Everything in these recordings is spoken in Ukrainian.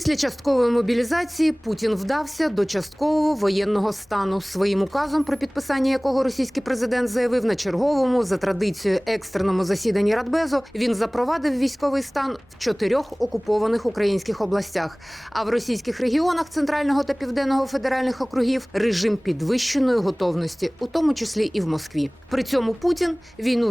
Після часткової мобілізації Путін вдався до часткового воєнного стану. Своїм указом, про підписання якого російський президент заявив на черговому за традицією екстреному засіданні Радбезу, він запровадив військовий стан в чотирьох окупованих українських областях. А в російських регіонах центрального та південного федеральних округів режим підвищеної готовності, у тому числі і в Москві. При цьому Путін війну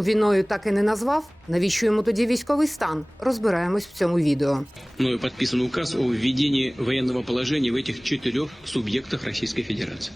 війною так і не назвав. Навіщо йому тоді військовий стан? Розбираємось в цьому відео. мною подписан указ о введении военного положения в этих четырех субъектах Российской Федерации.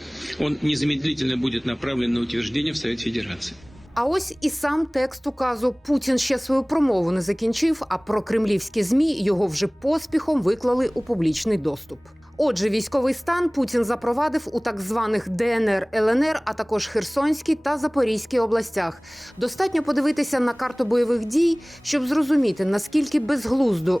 Он незамедлительно будет направлен на утверждение в Совет Федерации. А ось і сам текст указу. Путін ще свою промову не закінчив, а про кремлівські змі його вже поспіхом виклали у публічний доступ. Отже, військовий стан Путін запровадив у так званих ДНР, ЛНР, а також Херсонській та Запорізькій областях. Достатньо подивитися на карту бойових дій, щоб зрозуміти наскільки безглуздо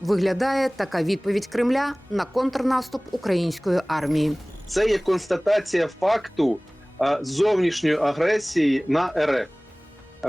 виглядає така відповідь Кремля на контрнаступ української армії. це є констатація факту зовнішньої агресії на РФ.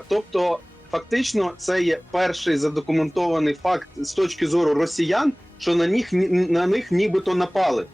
Тобто, фактично, це є перший задокументований факт з точки зору росіян, що на них на них нібито напали.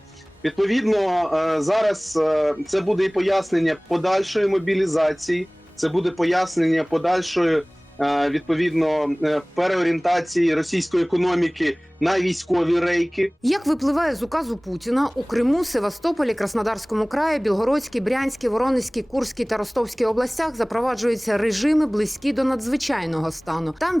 Відповідно, е, зараз е, це буде і пояснення подальшої мобілізації, це буде пояснення подальшої е, відповідно переорієнтації російської економіки на військові рейки. Як випливає з указу Путіна у Криму, Севастополі, Краснодарському краї, Білгородській, Брянській, Воронезькій, Курській та Ростовській областях запроваджуються режими близькі до надзвичайного стану. Там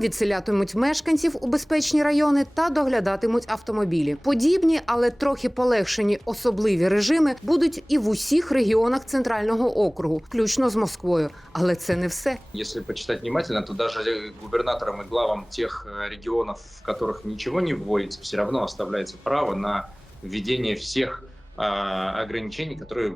відселятимуть мешканців у безпечні райони та доглядатимуть автомобілі. Подібні, але трохи полегшені особливі режими будуть і в усіх регіонах центрального округу, включно з Москвою. Але це не все. Если почитать внимательно, то даже губернаторам и главам тех э, регионов, в которых ничего не вводится, все равно оставляется право на введение всех а, ограничений, которые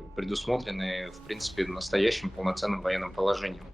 предусмотрены, в принципе, настоящим полноценным военным положением.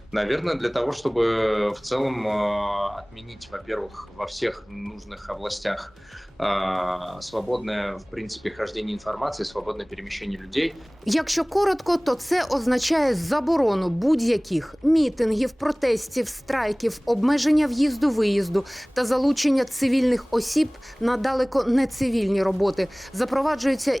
Наверное, для того, чтобы в целом э, отменить, во-первых, во всех нужных областях э, свободное, в принципе, хождение информации, свободное перемещение людей, Якщо коротко, то це означає заборону будь-яких мітингів, протестів, страйків, обмеження в'їзду-виїзду та залучення цивільних осіб на далеко не цивільні роботи. Запроваджується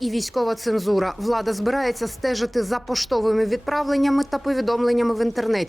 і військова цензура. Влада збирається стежити за поштовими відправленнями та повідомленнями в інтернеті,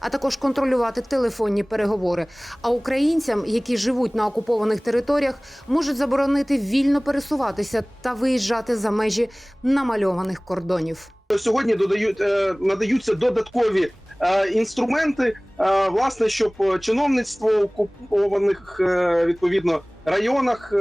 а також контролювати телефонні переговори. А українцям, які живуть на окупованих територіях, можуть заборонити вільно пересуватися та виїжджати за межі намальованих кордонів. Сьогодні додають е, надаються додаткові е, інструменти, е, власне, щоб чиновництво окупованих відповідно районах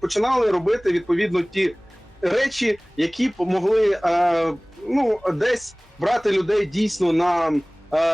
починали робити відповідно ті речі, які б могли ну десь брати людей дійсно на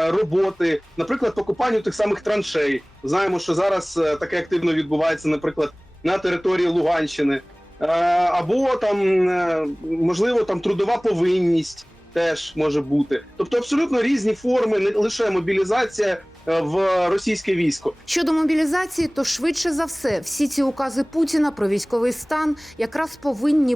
роботи, наприклад, по тих самих траншей. Знаємо, що зараз е, таке активно відбувається, наприклад, на території Луганщини. Е, або там е, можливо там трудова повинність теж може бути. Тобто абсолютно різні форми, не лише мобілізація е, в російське військо. Щодо мобілізації, то швидше за все, всі ці укази Путіна про військовий стан якраз повинні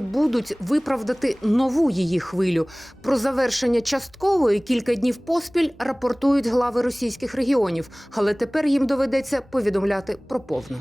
будуть виправдати нову її хвилю. Про завершення часткової кілька днів поспіль рапортують глави російських регіонів, але тепер їм доведеться повідомляти про повну.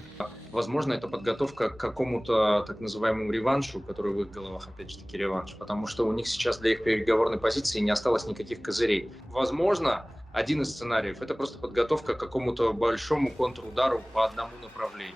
Возможно, это подготовка к какому-то так называемому реваншу, который в их головах, опять же таки, реванш, потому что у них сейчас для их переговорной позиции не осталось никаких козырей. Возможно, один из сценариев – это просто подготовка к какому-то большому контрудару по одному направлению.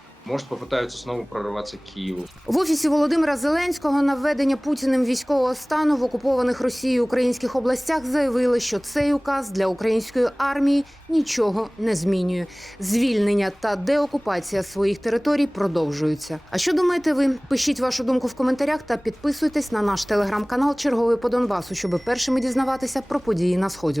Может, попытаются снова прорываться к Киеву. В офісі Володимира Зеленського на введення Путіним військового стану в окупованих Росією українських областях заявили, що цей указ для української армії нічого не змінює. Звільнення та деокупація своїх територій продовжуються. А що думаєте ви? Пишіть вашу думку в коментарях та підписуйтесь на наш телеграм-канал Черговий по Донбасу, щоб першими дізнаватися про події на сході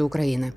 України.